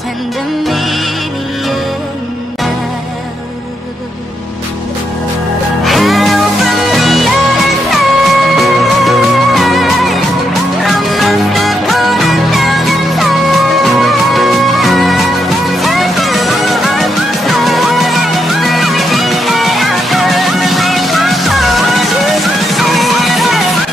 send a me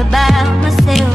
about myself.